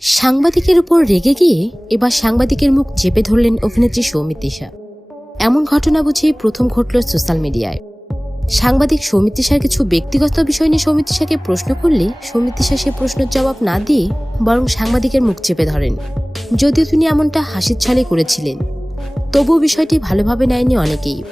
সাংবাদিকের উপর রেগে গিয়ে এবার সাংবাদিকের মুখ চেপে ধরলেন অভিনেত্রী সৌমিত্রিষা এমন ঘটনা বুঝি প্রথম ঘটল সোশ্যাল মিডিয়ায়। সাংবাদিক সৌমিত্রিষার কিছু ব্যক্তিগত বিষয় নিয়ে সৌমিত্রিষাকে প্রশ্ন করলে সৌমিত্রিষা সে প্রশ্নের জবাব না দিয়ে বরং সাংবাদিকের মুখ চেপে ধরেন। যদিও তিনি এমনটা হাসির ছলে করেছিলেন। তবুও বিষয়টি ভালোভাবে নেয়নি অনেকেই।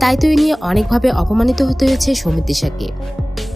তাই তো এ নিয়ে অনেকভাবে অপমানিত হতে হয়েছে সৌমিত্রিষাকে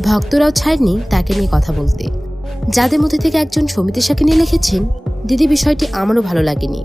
ভক্তরাও ছাড়েনি তাকে নিয়ে কথা বলতে। যাদের মধ্যে থেকে একজন সমিতিশাকে নিয়ে লিখেছেন, দিদি বিষয়টি আমারও ভালো লাগেনি।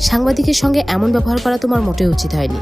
সাংবাদিকের সঙ্গে এমন ব্যবহার করা তোমার মোটেও উচিত হয়নি।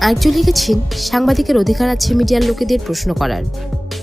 একজন লিখেছেন, সাংবাদিকের অধিকার আছে মিডিয়ার লোকেদের প্রশ্ন করার।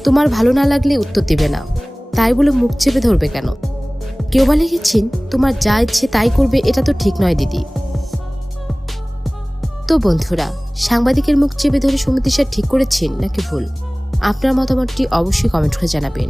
তোমার ভালো না লাগলে উত্তর দেবে না। তাই বলে মুখ চেপে ধরবে কেন? কেউ বা লিখেছেন, তোমার যা ইচ্ছে তাই করবে, এটা তো ঠিক নয় দিদি। তো বন্ধুরা, সাংবাদিকের মুখ চেপে ধরে সমিতিশা ঠিক করেছেন নাকি ভুল? আপনার মতামতটি অবশ্যই কমেন্ট করে জানাবেন।